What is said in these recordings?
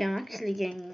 I'm actually getting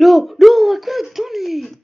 No, no, è quello Tony!